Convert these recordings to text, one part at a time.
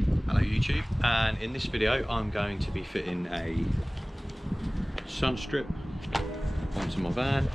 Hello YouTube and in this video I'm going to be fitting a sun strip onto my van.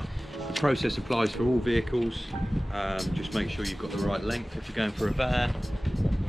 The process applies for all vehicles, um, just make sure you've got the right length if you're going for a van.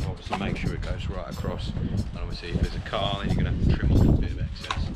Obviously make sure it goes right across and obviously if there's a car then you're going to have to trim off a bit of excess.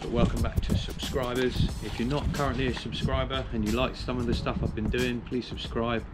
But welcome back to subscribers. If you're not currently a subscriber and you like some of the stuff I've been doing, please subscribe,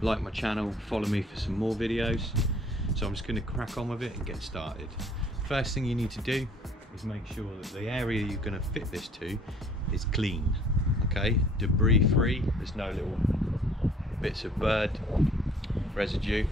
like my channel, follow me for some more videos. So I'm just going to crack on with it and get started. First thing you need to do is make sure that the area you're going to fit this to is clean. Okay, debris free. There's no little bits of bird residue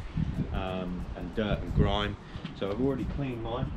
um, and dirt and grime. So I've already cleaned mine.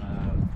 Um,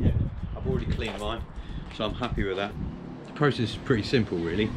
yeah, I've already cleaned mine, so I'm happy with that. The process is pretty simple, really.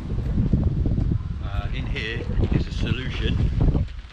Uh, in here is a solution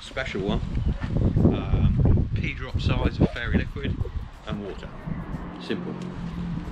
special one. Um, pea drop size of fairy liquid and water. Simple.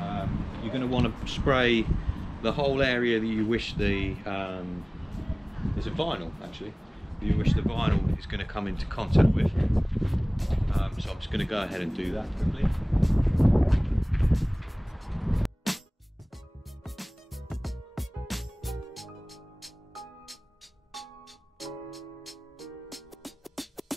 Um, you're going to want to spray the whole area that you wish the um, there's a vinyl actually you wish the vinyl is going to come into contact with. Um, so I'm just going to go ahead and do that quickly.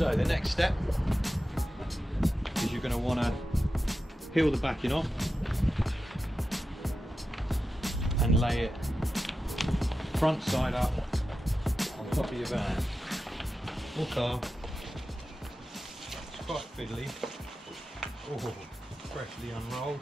So the next step is you're going to want to peel the backing off and lay it front side up on top of your van or car. It's quite fiddly. Oh, freshly unrolled.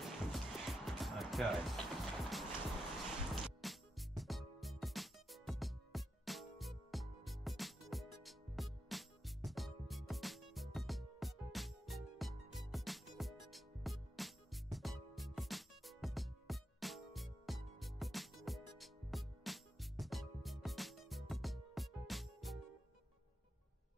Okay.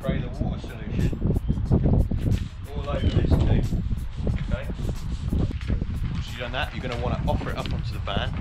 Spray the water solution all over this too. Okay. Once you've done that, you're going to want to offer it up onto the van.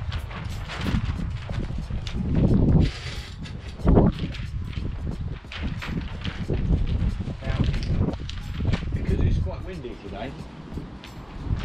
Because it's quite windy today,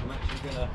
I'm actually going to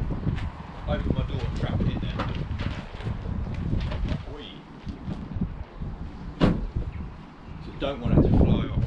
open my door and trap it in there. Whee. So don't want it to fly off.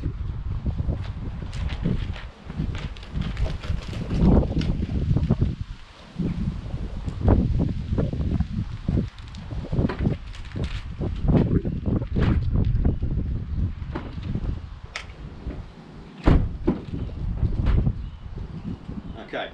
Okay.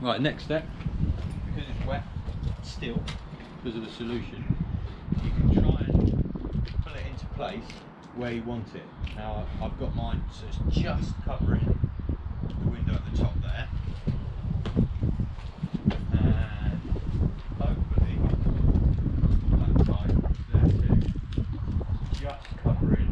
Right, next step. Because it's wet still, because of the solution, you can try and pull it into place where you want it. Now I've got mine so it's just covering the window at the top there. And hopefully that side there too. Just covering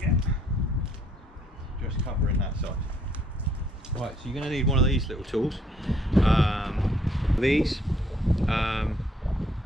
Yeah. Just covering that side. Right, so you're going to need one of these little tools. Um, these, um,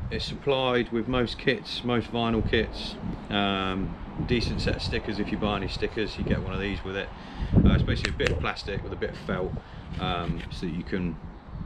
it's supplied with most kits, most vinyl kits. Um, decent set of stickers if you buy any stickers, you get one of these with it. Uh, it's basically a bit of plastic with a bit of felt um, so that you can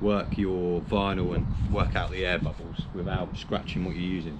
work your vinyl and work out the air bubbles without scratching what you're using.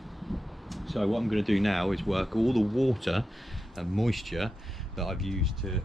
So what I'm going to do now is work all the water and moisture that I've used to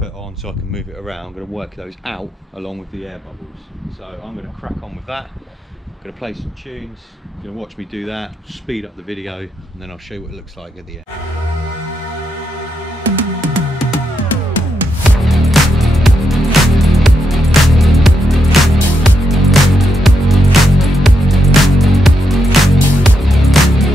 put on so I can move it around. I'm going to work those out along with the air bubbles. So I'm going to crack on with that. I'm going to play some tunes. You're going to watch me do that, speed up the video, and then I'll show you what it looks like at the end.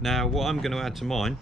Now what I'm going to add to mine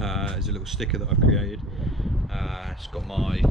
uh, is a little sticker that I've created. Uh, it's got my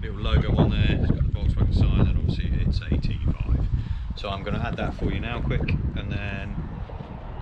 little logo on there, it's got the Volkswagen sign and obviously it's a T5. So I'm going to add that for you now quick and then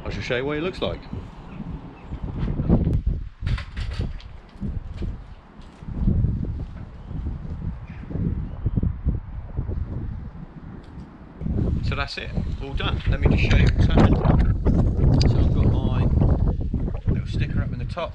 I shall show you what it looks like. So that's it, all done. Let me just show you what's happened. So I've got my little sticker up in the top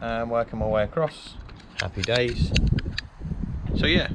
and working my way across. Happy days. So yeah,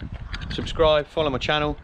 subscribe, follow my channel.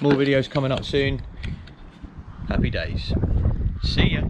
More videos coming up soon. Happy days. See ya.